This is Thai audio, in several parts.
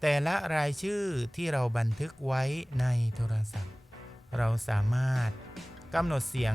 แต่ละรายชื่อที่เราบันทึกไว้ในโทรศัพท์ เราสามารถกำหนดเสียง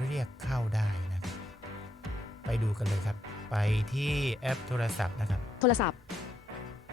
เรียกเข้าได้นะครับไปดูกันเลยครับ ไปที่แอปโทรศัพท์นะครับ โทรศัพท์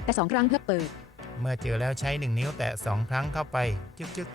แต่สองครั้งเพื่อเปิด เมื่อเจอแล้วใช้ 1 นิ้วแตะ2ครั้งเข้าไป จึ๊กจึ๊ก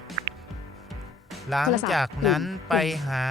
หลังโทรศัพท์จากนั้นปุ่มไปหา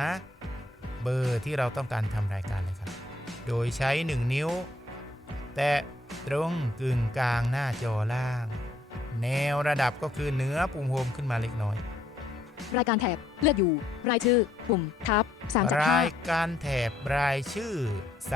เบอร์ที่เราต้องการทำรายการเลยครับ โดยใช้ 1 นิ้ว แตะตรงกึ่งกลางหน้าจอล่าง แนวระดับก็คือเหนือปุ่มโฮมขึ้นมาเล็กน้อย รายการแถบเลือกอยู่ รายชื่อ ปุ่มทับ3จากรายการแถบรายชื่อ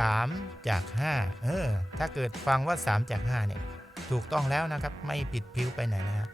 3 จาก 5 เออ ถ้าเกิดฟังว่า 3 จาก 5 เนี่ย ถูกต้องแล้วนะครับ ไม่ผิดพิ้วไปไหนนะฮะ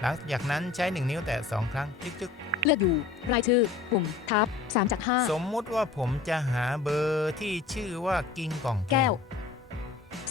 หลังจากนั้นใช้ 1 นิ้วแตะ2ครั้งจึ๊กจึ๊ก5เลือกอยู่ รายชื่อ ปุ่มทับ3จากสมมุติว่าผมจะหาเบอร์ที่ชื่อว่ากิ้งก่อง5แก้ว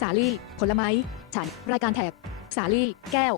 สาลี่ ผลไม้ ฉัน รายการแถบ สาลี่ แก้ว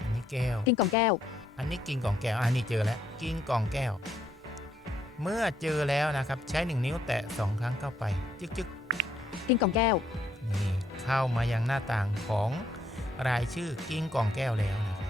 อันนี้แก้ว กินกล่องแก้ว อันนี้กิ้งก่องแก้ว อันนี้เจอแล้ว กิ้งก่องแก้ว เมื่อเจอแล้วนะครับ ใช้1นิ้วแตะ2ครั้งเข้าไป จึ๊กจึ๊กกินกล่องแก้ว นี่เข้ามายังหน้าต่างของรายชื่อกิ้งก่องแก้วแล้วนะครับ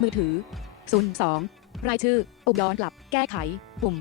มือถือ02รายชื่อปุ่มย้อนกลับ แก้ไข ปุ่ม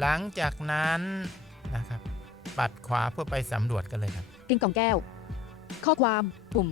หลังจากนั้นนะครับ ปัดขวาเพื่อไปสำรวจกันเลยครับ กินกล่องแก้ว ข้อความ ปุ่ม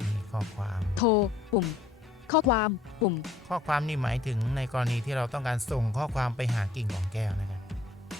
นี่ข้อความ โทร ปุ่ม ข้อความ ปุ่ม ข้อความนี่หมายถึงในกรณีที่เราต้องการส่งข้อความไปหากิ่งของแก้วนะครับ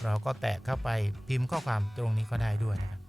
เราก็แตะเข้าไปพิมพ์ข้อความตรงนี้ก็ได้ด้วยนะครับ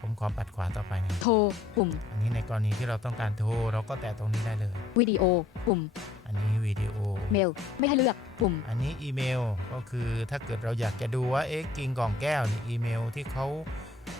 ผมขอปัดขวาต่อไปนะครับโทร ปุ่ม อันนี้ในกรณีที่เราต้องการโทรเราก็แตะตรงนี้ได้เลย วิดีโอ ปุ่ม อันนี้วิดีโอ เมล ไม่ให้เลือก ปุ่ม อันนี้อีเมลก็คือถ้าเกิดเราอยากจะดูว่าเอ๊ะกิ่งกล่องแก้วนี่อีเมลที่เขา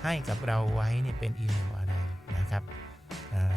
ให้กับเราไว้เนี่ยเป็นอีเมลอะไรนะครับ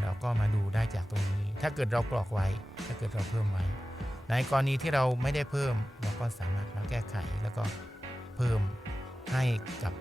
เราก็มาดูได้จากตรงนี้ ถ้าเกิดเรากรอกไว้ ถ้าเกิดเราเพิ่มไว้ ในกรณีที่เราไม่ได้เพิ่ม เราก็สามารถมาแก้ไขแล้วก็เพิ่มให้กับ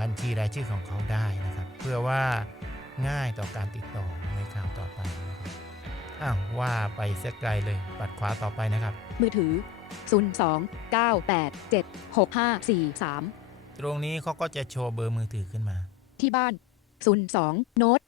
บัญชีรายชื่อของเขาได้นะครับ เพื่อว่าง่ายต่อการติดต่อในคราวต่อไปนะครับอ้าวว่าไปเสียไกลเลย ปัดขวาต่อไปนะครับ มือถือ 02 987 6543 ตรงนี้เขาก็จะโชว์เบอร์มือถือขึ้นมา ที่บ้าน 02 โน้ต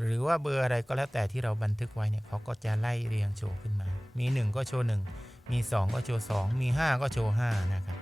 หรือว่าเบอร์อะไรก็แล้วแต่ที่เราบันทึกไว้เนี่ยเขาก็จะไล่เรียงโชว์ขึ้นมา มี 1 ก็โชว์ 1 มี 2 ก็โชว์ 2 มี 5 ก็โชว์ 5 นะครับ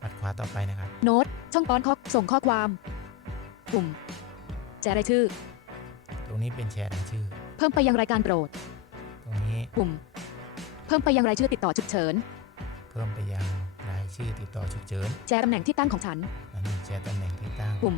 ปัดขวาต่อไปนะครับ โน้ต ช่องป้อนข้อส่งข้อความ ปุ่มแจ้รายชื่อ ตรงนี้เป็นแชร์รายชื่อ เพิ่มไปยังรายการโปรด ตรงนี้ ปุ่ม เพิ่มไปยังรายชื่อติดต่อฉุกเฉิน เพิ่มไปยังราย ชื่อติดต่อฉุกเฉินแชร์ตำแหน่งที่ตั้งของฉันอันนี้แชร์ตำแหน่งที่ตั้งปุ่ม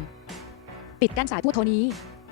ปิดกั้นสายผู้โทรนี้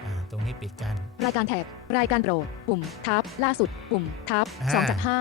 อ่าตรงนี้ปิดกัน รายการแท็กรายการโปรดปุ่มทับล่าสุด ปุ่มทับอ่า สองจากห้า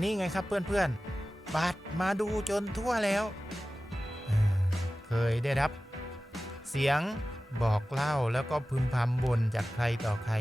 นี่ไงครับเพื่อนๆปัดมาดูจนทั่วแล้วอ่าเคยได้รับ เสียงบอกเล่าแล้วก็พึมพำบนจากใครต่อใคร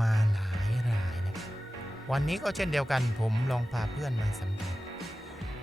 มาหลายรายนะวันนี้ก็เช่นเดียวกันผมลองพาเพื่อนมาสำรวจ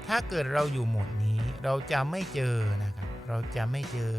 ถ้าเกิดเราอยู่โหมดนี้เราจะไม่เจอนะครับ เราจะไม่เจอ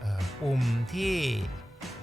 เอ่อปุ่มที่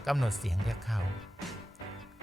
กำหนดเสียงเรียกเข้า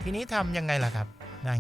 ทีนี้ทำยังไงล่ะครับ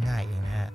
ง่ายๆเองนะฮะ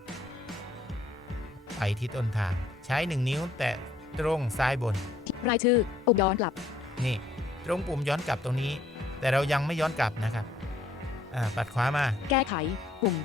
ไปที่ต้นทาง ใช้1นิ้วแตะตรงซ้ายบน รายชื่อ ปุ่มย้อนกลับ นี่ ตรงปุ่มย้อนกลับตรงนี้ แต่เรายังไม่ย้อนกลับนะครับอ่าปัดขวามา แก้ไข ปุ่ม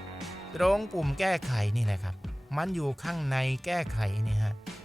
ตรงปุ่มแก้ไขนี่แหละครับ มันอยู่ข้างในแก้ไขเนี่ยฮะเออ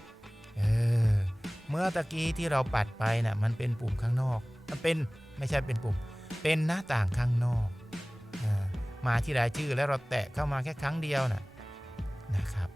เมื่อตะกี้ที่เราปัดไปน่ะมันเป็นปุ่มข้างนอก มันเป็นไม่ใช่เป็นปุ่ม เป็นหน้าต่างข้างนอกอมาที่รายชื่อแล้วเราแตะเข้ามาแค่ครั้งเดียวน่ะนะครับ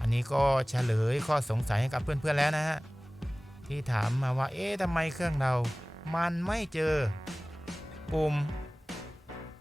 อันนี้ก็เฉลยข้อสงสัยให้กับเพื่อนๆแล้วนะฮะที่ถามมาว่า เอ๊ะทำไมเครื่องเรา มันไม่เจอปุ่ม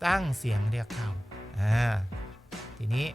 ตั้งเสียงเรียกเข้าอ่าทีนี้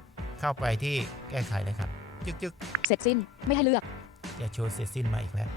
เข้าไปที่แก้ไขเลยครับ จึกจึกเสร็จสิ้นไม่ให้เลือก จะโชว์เสร็จสิ้นมาอีกแล้ว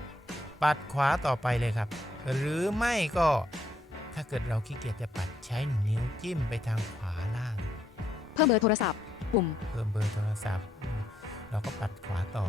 ปัดขวาต่อไปเลยครับ หรือไม่ก็ถ้าเกิดเราขี้เกียจจะปัดใช้หนึ่งนิ้วจิ้มไปทางขวาล่าง เพิ่มเบอร์โทรศัพท์ ปุ่ม เพิ่มเบอร์โทรศัพท์อืมเราก็ปัดขวาต่อ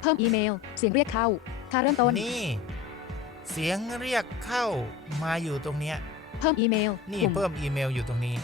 เพิ่มอีเมล เสียงเรียกเข้า ค่าเริ่มต้น นี่ เสียงเรียกเข้ามาอยู่ตรงเนี้ย เพิ่มอีเมล นี่ปุ่ม เพิ่มอีเมลอยู่ตรงนี้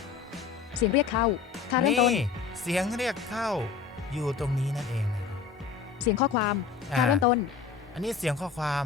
เสียงเรียกเข้า ค่าเริ่มต้น นี่เสียงเรียกเข้าอยู่ตรงนี้นั่นเองนะครับ เสียงข้อความอ่าค่าเริ่มต้น อันนี้เสียงข้อความ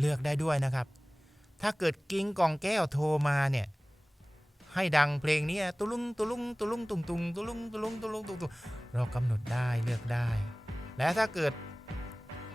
เลือกได้ด้วยนะครับ ถ้าเกิดกิ้งกองแก้วโทรมาเนี่ย ให้ดังเพลงเนี้ยตุลุงตุลุงตุลุงตุงตุงตุลุงตุลุงตุลุงตุงตุงเรากำหนดได้เลือกได้ และถ้าเกิด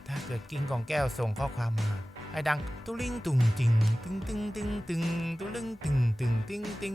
ถ้าเกิดกิ้งกองแก้วส่งข้อความมา ให้ดังตุลิงตุงติงตึงตึงตึงตึงตุลิงตึงตึงตึงตึง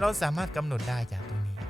เราสามารถกำหนดได้จากตรงนี้นะครับ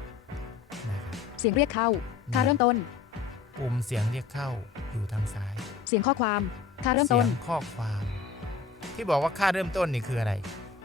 เสียงเรียกเข้าค่าเริ่มต้น ปุ่มเสียงเรียกเข้าอยู่ทางซ้าย เสียงข้อความ ค่าเริ่มต้น เสียงข้อความ ที่บอกว่าค่าเริ่มต้นนี่คืออะไร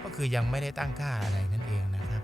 ก็คือยังไม่ได้ตั้งค่าอะไรนั่นเองนะครับ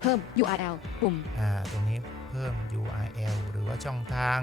เพิ่ม URL ปุ่ม อ่าตรงนี้เพิ่ม URL หรือว่าช่องทาง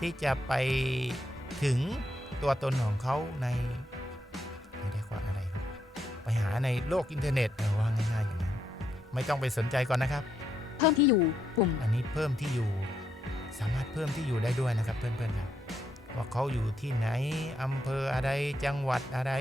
ที่จะไปถึงตัวตนของเขาในไม่ได้กว่าอะไรครับไปหาในโลกอินเทอร์เน็ตเอาว่าง่ายๆอย่างนั้นไม่ต้องไปสนใจก่อนนะครับ เพิ่มที่อยู่ ปุ่ม อันนี้เพิ่มที่อยู่ สามารถเพิ่มที่อยู่ได้ด้วยนะครับเพื่อนๆครับว่าเขาอยู่ที่ไหนอำเภออะไรจังหวัดอะไร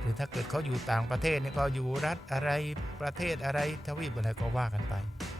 หรือถ้าเกิดเขาอยู่ต่างประเทศเนี่ยก็อยู่รัฐอะไรประเทศอะไรทวีปอะไรก็ว่ากันไป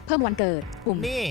เพิ่มวันเกิดปุ่มนี่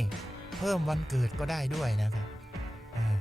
เพิ่มวันเกิดก็ได้ด้วยนะครับอ่า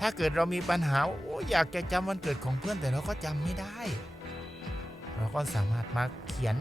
ถ้าเกิดเรามีปัญหาโอ้อยากจะจำวันเกิดของเพื่อนแต่เราก็จำไม่ได้ เราก็สามารถมาเขียน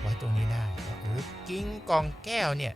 ไว้ตรงนี้ได้ว่าเออกิ้งกองแก้วเนี่ย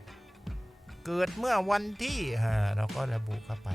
เกิดเมื่อวันที่อ่าเราก็ระบุเข้าไป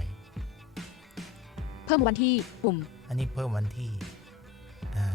เพิ่มวันที่ปุ่ม อันนี้เพิ่มวันที่อ่า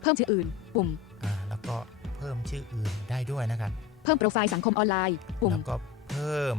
เพิ่มชื่ออื่น ปุ่มอ่าแล้วก็เพิ่มชื่ออื่นได้ด้วยนะครับ เพิ่มโปรไฟล์สังคมออนไลน์ ปุ่ม แล้วก็เพิ่ม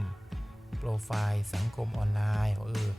โปรไฟล์สังคมออนไลน์ว่าเออ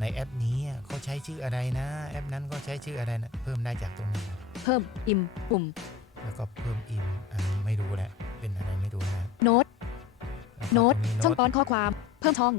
ในแอปนี้เขาใช้ชื่ออะไรนะ แอปนั้นก็ใช้ชื่ออะไรนะเพิ่มได้จากตรงนี้ครับเพิ่มอิมปุ่ม แล้วก็เพิ่มอิมอันนี้ไม่รู้แหละเป็นอะไรไม่รู้นะ โน้ตแล้วก็โน้ตตรงช่องโน้ตตอนข้อความ เพิ่มช่อง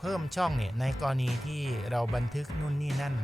เพิ่มช่องเนี่ยในกรณีที่เราบันทึกนู่นนี่นั่น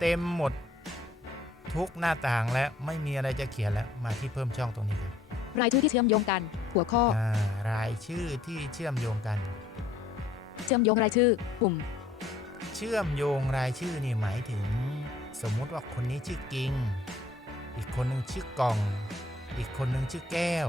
เต็มหมดทุกหน้าต่างและไม่มีอะไรจะเขียนแล้วมาที่เพิ่มช่องตรงนี้ครับรายชื่อที่เชื่อมโยงกัน หัวข้อ อ่ารายชื่อที่เชื่อมโยงกัน เชื่อมโยงรายชื่อ ปุ่ม เชื่อมโยงรายชื่อนี่หมายถึง สมมุติว่าคนนี้ชื่อกิง อีกคนหนึ่งชื่อกล่อง อีกคนหนึ่งชื่อแก้ว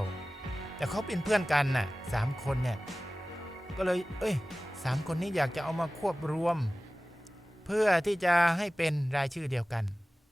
แต่เขาเป็นเพื่อนกันน่ะสามคนเนี่ยก็เลย เอ้ยสามคนนี้อยากจะเอามาควบรวม เพื่อที่จะให้เป็นรายชื่อเดียวกัน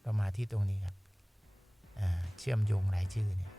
เรามาที่ตรงนี้ครับอ่าเชื่อมโยงรายชื่อเนี่ย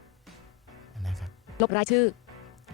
นะครับลบรายชื่อ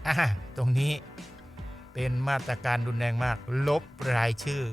อ่าตรงนี้เป็นมาตรการรุนแรงมาก ลบรายชื่อ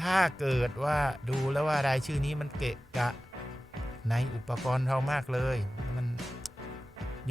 ถ้าเกิดว่าดูแล้วว่ารายชื่อนี้มันเกะกะในอุปกรณ์เรามากเลย มัน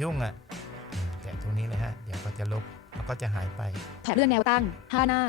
ยุ่งอะ่ะอืมแกะต รงนี้เลยฮะ เดี๋ยวก็จะลบแล้วก็จะหายไป แถบเลื่อนแนวตั้ง 5 หน้า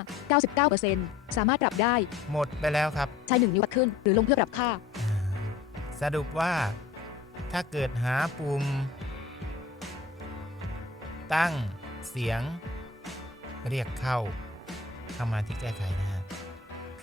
99%สามารถปรับได้ หมดไปแล้วครับ ใช้1นิ้ววัดขึ้น หรือลงเพื่อปรับค่าอ่า สรุปว่าถ้าเกิดหาปุ่ม ตั้งเสียง เรียกเข้าเข้ามาที่แก้ไขนะฮะ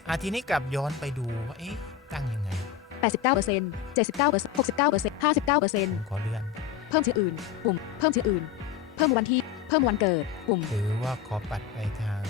อาทีนี้กลับย้อนไปดูว่าเอ๊ะตั้งยังไง 89% 79% 69% 59%ผมขอเลื่อน เพิ่มชื่ออื่น ปุ่ม เพิ่มชื่ออื่น เพิ่มวันที่ เพิ่มวันเกิด ปุ่ม หรือว่าขอปัดไปทาง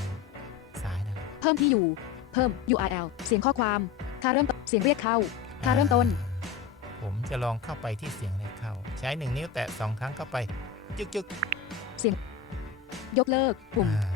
ซ้ายนะครับเพิ่มที่อยู่ เพิ่ม URL เสียงข้อความค่าเริ่มต้นเสียงเรียกเข้าค่าเริ่มต้นอ่าผมจะลองเข้าไปที่เสียงเรียกเข้า ใช้หนึ่งนิ้วแตะสองครั้งเข้าไป จึกจึกยกเลิก ปุ่ม อ่า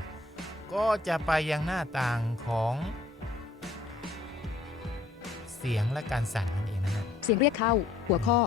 ก็จะไปยังหน้าต่างของ เสียงและการสั่นนั่นเองนะฮะเสียงเรียกเข้า หัวข้อ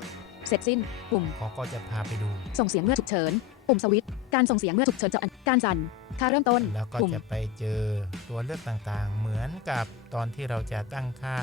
เสร็จสิ้น ปุ่ม เขาก็จะพาไปดู ส่งเสียงเมื่อฉุกเฉิน ปุ่มสวิตช์การส่งเสียงเมื่อฉุกเฉินจะอันการสั่นค่าเริ่มต้น แล้วก็ปุ่มจะไปเจอตัวเลือกต่างๆ เหมือนกับตอนที่เราจะตั้งค่า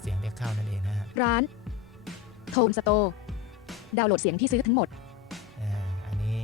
เสียงเรียกเข้านั่นเองนะฮะร้านโทนสโตดาวน์โหลดเสียงที่ซื้อทั้งหมดอ่าอันนี้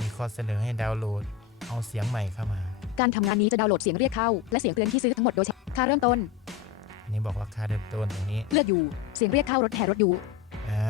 มีข้อเสนอให้ดาวน์โหลดเอาเสียงใหม่เข้ามา การทำงานนี้จะดาวน์โหลดเสียงเรียกเข้า และเสียงเตือนที่ซื้อทั้งหมดโดยใช้ค่าเริ่มต้น อันนี้บอกว่าค่าเริ่มต้นตรงนี้ เลือกอยู่เสียงเรียกเข้ารถแห่รถอยู่อ่า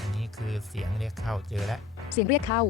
อันนี้คือเสียงเรียกเข้าเจอแล้ว เสียงเรียกเข้า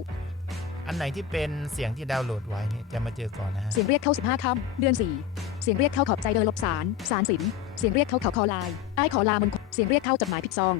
อันไหนที่เป็นเสียงที่ดาวน์โหลดไว้เนี่ยจะมาเจอก่อนนะฮะเสียงเรียกเข้า 15ค่ำเดือน 4 เสียงเรียกเข้าขอบใจเดินลบสารสารสิน เสียงเรียกเข้าเขาคอลายไอ้ายขอลามันเสียงเรียกเข้าจดหมายผิดซอง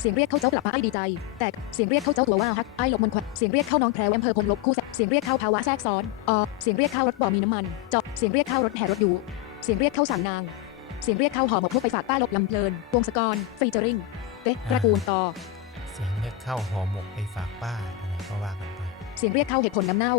เสียงเรียกเข้าเจ้ากลับมาไอ้ดีใจ แต่เสียงเรียกเข้าเจ้าตัวว่าฮักไอ้ายหลบมันควัดเสียงเรียกเข้าน้องแพรวอำเภอพงลบคู่แสเสียงเรียกเข้าภาวะแทรกซ้อนออเสียงเรียกเข้ารถบ่อมีน้ำมันจอบเสียงเรียกเข้ารถแห่รถอยู่ เสียงเรียกเข้าสั่งนาง เสียงเรียกเข้าหอหมกพวกไปฝากป้าหลบลำเพลินวงศกรฟีเจอริงเป๊ะตระกูลต่อ เสียงเรียกเข้าห่อหมกไปฝากป้าอะไรก็ว่ากันไป เสียงเรียกเข้าเหตุผลน้ำเน่า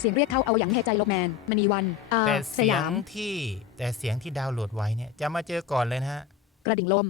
เสียงเรียกเข้าเอาอย่างแห่ใจลบแมนมณีวันอาแต่สเสียยางม ที่แต่เสียงที่ดาวน์โหลดไว้เนี่ยจะมาเจอก่อนเลยนะฮะกระดิ่งลม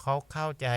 เขาเข้าใจ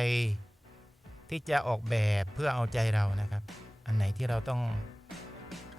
ที่จะออกแบบเพื่อเอาใจเรานะครับ อันไหนที่เราต้อง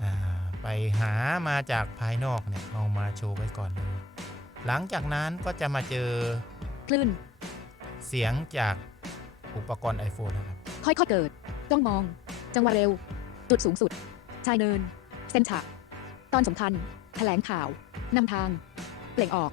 อาไปหามาจากภายนอกเนี่ยเอามาโชว์ไว้ก่อนเลย หลังจากนั้นก็จะมาเจอคลื่น เสียงจากอุปกรณ์ iPhone นะครับ ค่อยๆเกิด ต้องมอง จังหวะเร็ว จุดสูงสุด ชายเนิน เส้นฉากตอนสำคัญ แถลงข่าว นำทาง เปล่งออก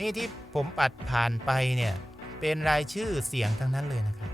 นี่ที่ผมปัดผ่านไปเนี่ย เป็นรายชื่อเสียงทั้งนั้นเลยนะครับ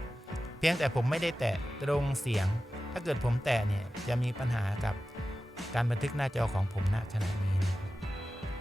เพียงแต่ผมไม่ได้แตะตรงเสียง ถ้าเกิดผมแตะเนี่ยจะมีปัญหากับการบันทึกหน้าจอของผมณขณะนี้นะ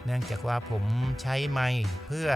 เนื่องจากว่าผมใช้ไมค์เพื่อ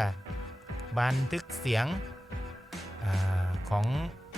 บันทึกเสียงอของ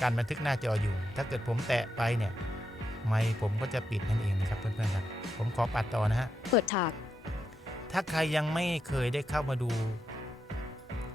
การบันทึกหน้าจออยู่ ถ้าเกิดผมแตะไปเนี่ย ไมค์ผมก็จะปิดนั่นเองนะครับเพื่อนๆครับ ผมขอปัดต่อนะฮะ เปิดฉาก ถ้าใครยังไม่เคยได้เข้ามาดู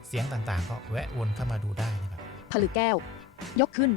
เสียงต่างๆ ก็แวะวนเข้ามาดูได้นะครับ ผลึกแก้ว ยกขึ้น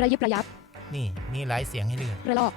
ระยิบระยับ นี่มีหลายเสียงให้เลือก ระลอก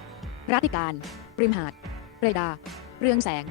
รัติการ ริมหาด เรดาร์เรืองแสง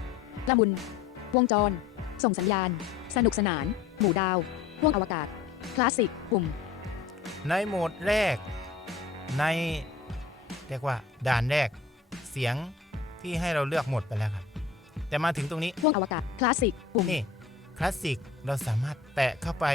ละมุน วงจร ส่งสัญญาณ สนุกสนาน หมู่ดาวพ่วงอวกาศ คลาสสิกปุ่ม ในโหมดแรก ในเรียกว่าด่านแรกเสียงที่ให้เราเลือกหมดไปแล้วครับ แต่มาถึงตรงนี้พ่วงอวกาศคลาสสิกปุ่มนี่คลาสสิกเราสามารถแตะเข้าไป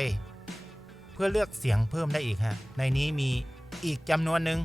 เพื่อเลือกเสียงเพิ่มได้อีกฮะในนี้มีอีกจำนวนหนึ่ง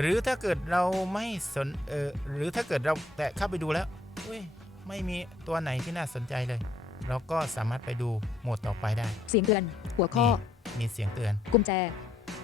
หรือถ้าเกิดเราไม่สนเออหรือถ้าเกิดเราแตะเข้าไปดูแล้วเฮ้ยไม่มีตัวไหนที่น่าสนใจเลย เราก็สามารถไปดูโหมดต่อไปได้ เสียงเตือนหัวข้อนี่ มีเสียงเตือน กุญแจ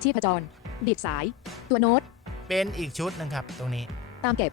ชีพจรดีดสาย ตัวโน้ต เป็นอีกชุดหนึงครับ ตรงนี้ ตามเก็บ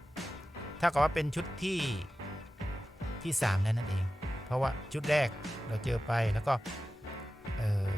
ถ้ากับว่าเป็นชุดที่ที่3แล้วนั่นเอง เพราะว่าชุดแรกเราเจอไปแล้วก็เอ่อ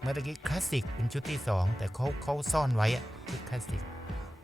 เมื่อตะกี้คลาสสิกเป็นชุดที่ 2 แต่เขาเขาซ่อนไว้อะชุดคลาสสิก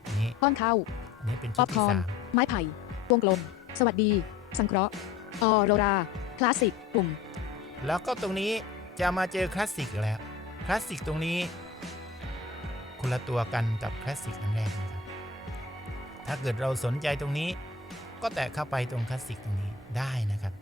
อันนี้ป้อนเข้าอันนี้เป็นป๊ชุอดปคที่อร์นไม้ไผ่วงกลม สวัสดี สังเคราะห์ออโรรา คลาสสิก ปุ่ม3แล้วก็ตรงนี้จะมาเจอคลาสสิกอีกแล้วค ลาสสิกตรงนี้ คนละตัวกันกับคลาสสิกอันแรกนะครับ ถ้าเกิดเราสนใจตรงนี้ ก็แตะเข้าไปตรงคลาสสิกตรงนี้ได้นะครับ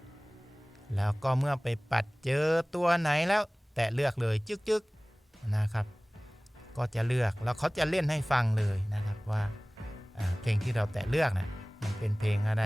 แล้วก็เมื่อไปปัดเจอตัวไหนแล้ว แตะเลือกเลยจึ๊กๆนะครับ ก็จะเลือกแล้วเขาจะเล่นให้ฟังเลยนะครับว่าเพลงที่เราแตะเลือกนะมันเป็นเพลงอะไร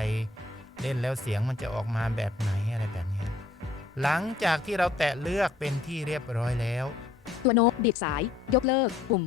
เล่นแล้วเสียงมันจะออกมาแบบไหนอะไรแบบนี้ หลังจากที่เราแตะเลือกเป็นที่เรียบร้อยแล้ว ตัวโน้ตดีดสาย ยกเลิก ปุ่ม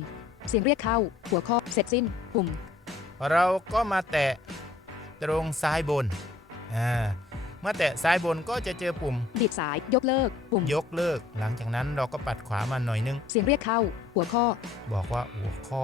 เสียงเรียกเข้า หัวข้อ เสร็จสิ้น ปุ่ม เราก็มาแตะตรงซ้ายบน อ่า เมื่อแตะซ้ายบนก็จะเจอปุ่ม ดีดสาย ยกเลิก ปุ่ม ยกเลิก หลังจากนั้นเราก็ปัดขวามาหน่อยนึง เสียงเรียกเข้า หัวข้อ บอกว่าหัวข้อ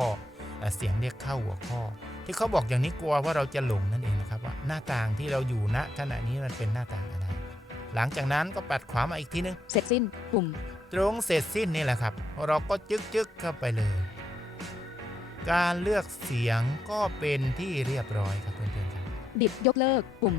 เอ่อเสียงเรียกเข้าหัวข้อ ที่เขาบอกอย่างนี้กลัวว่าเราจะหลงนั่นเองนะครับว่าหน้าต่างที่เราอยู่ณขณะนี้มันเป็นหน้าต่างอะไร หลังจากนั้นก็ปัดขวามาอีกทีนึง เสร็จสิ้น ปุ่ม ตรงเสร็จสิ้นนี่แหละครับ เราก็จึ๊กจึ๊กเข้าไปเลย การเลือกเสียงก็เป็นที่เรียบร้อยครับเพื่อนๆครับดิดยกเลิกปุ่ม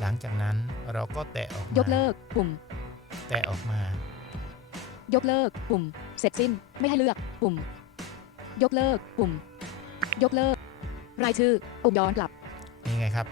หลังจากนั้นเราก็แตะออกมายกเลิกปุ่ม แตะออกมา ยกเลิกปุ่ม เสร็จสิ้นไม่ให้เลือกปุ่ม ยกเลิกปุ่ม ยกเลิก รายชื่อปุ่มย้อนกลับนี่ไงครับ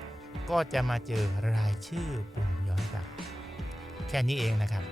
ก็จะมาเจอรายชื่อปุ่มย้อนกลับ แค่นี้เองนะครับ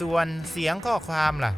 ส่วนเสียงข้อความล่ะ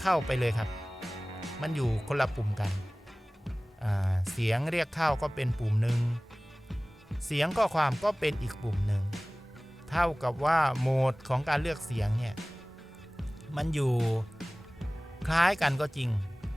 เข้าไปเลยครับ มันอยู่คนละปุ่มกัน เสียงเรียกเข้าก็เป็นปุ่มหนึ่ง เสียงข้อความก็เป็นอีกปุ่มหนึ่ง เท่ากับว่าโหมดของการเลือกเสียงเนี่ย มันอยู่คล้ายกันก็จริง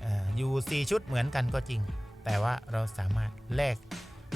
ออยู่ 4 ชุดเหมือนกันก็จริง แต่ว่าเราสามารถแลก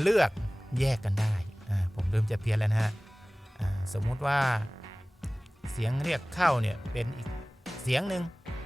เลือกแยกกันได้ ผมเริ่มจะเพี้ยนแล้วนะฮะสมมุติว่า เสียงเรียกเข้าเนี่ยเป็นอีกเสียงหนึ่ง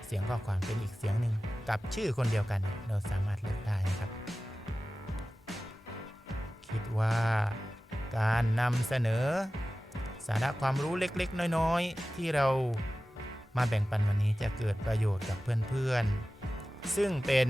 เสียงข้อความเป็นอีกเสียงหนึ่งกับชื่อคนเดียวกันเนี่ยเราสามารถเลือกได้นะครับ คิดว่าการนำเสนอ สาระความรู้เล็กๆ น้อยๆ ที่เรามาแบ่งปันวันนี้จะเกิดประโยชน์กับเพื่อนๆ ซึ่งเป็น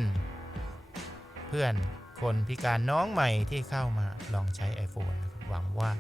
เพื่อนคนพิการน้องใหม่ที่เข้ามาลองใช้ iPhone นะครับหวังว่า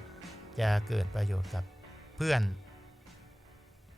จะเกิดประโยชน์กับเพื่อน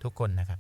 ทุกคนนะครับ